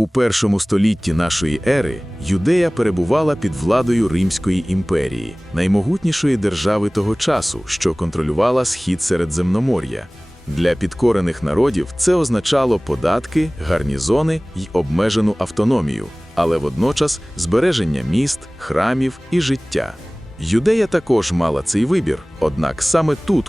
У першому столітті нашої ери Юдея перебувала під владою Римської імперії, наймогутнішої держави того часу, що контролювала схід Середземномор'я. Для підкорених народів це означало податки, гарнізони й обмежену автономію, але водночас збереження міст, храмів і життя. Юдея також мала цей вибір, однак саме тут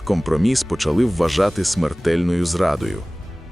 компроміс почали вважати смертельною зрадою.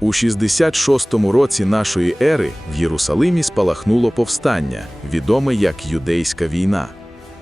У 66-му році нашої ери в Єрусалимі спалахнуло повстання, відоме як Юдейська війна.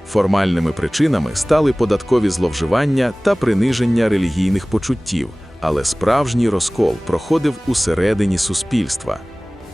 Формальними причинами стали податкові зловживання та приниження релігійних почуттів, але справжній розкол проходив усередині суспільства.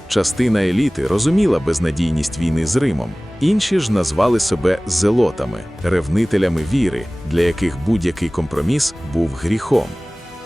Частина еліти розуміла безнадійність війни з Римом, інші ж назвали себе зелотами, ревнителями віри, для яких будь-який компроміс був гріхом.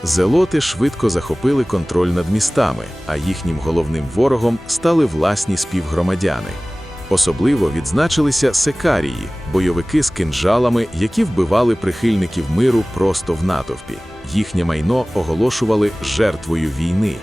Зелоти швидко захопили контроль над містами, а їхнім головним ворогом стали власні співгромадяни. Особливо відзначилися секарії, бойовики з кинджалами, які вбивали прихильників миру просто в натовпі. Їхнє майно оголошували жертвою війни.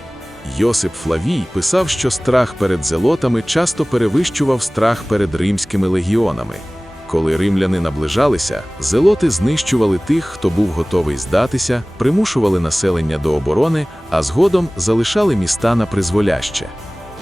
Йосип Флавій писав, що страх перед зелотами часто перевищував страх перед римськими легіонами. Коли римляни наближалися, зелоти знищували тих, хто був готовий здатися, примушували населення до оборони, а згодом залишали міста на призволяще.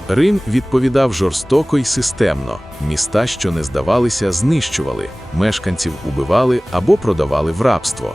Рим відповідав жорстоко й системно. Міста, що не здавалися, знищували, мешканців убивали або продавали в рабство.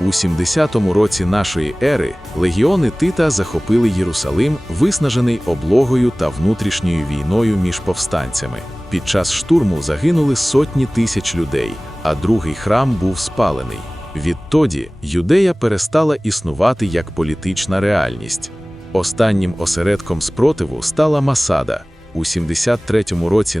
У 70-му році нашої ери легіони Тита захопили Єрусалим, виснажений облогою та внутрішньою війною між повстанцями. Під час штурму загинули сотні тисяч людей, а другий храм був спалений. Відтоді юдея перестала існувати як політична реальність. Останнім осередком спротиву стала Масада. У 73-му році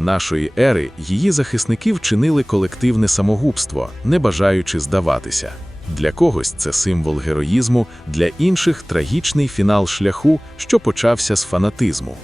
нашої ери її захисники вчинили колективне самогубство, не бажаючи здаватися. Для когось це символ героїзму, для інших трагічний фінал шляху, що почався з фанатизму.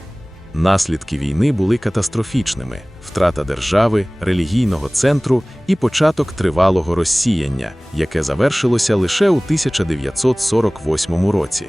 Наслідки війни були катастрофічними: втрата держави, релігійного центру і початок тривалого розсіяння, яке завершилося лише у 1948 році.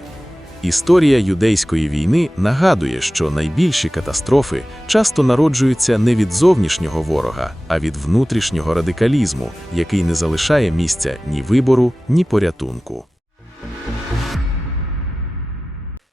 Історія юдейської війни нагадує, що найбільші катастрофи часто народжуються не від зовнішнього ворога, а від внутрішнього радикалізму, який не залишає місця ні вибору, ні порятунку.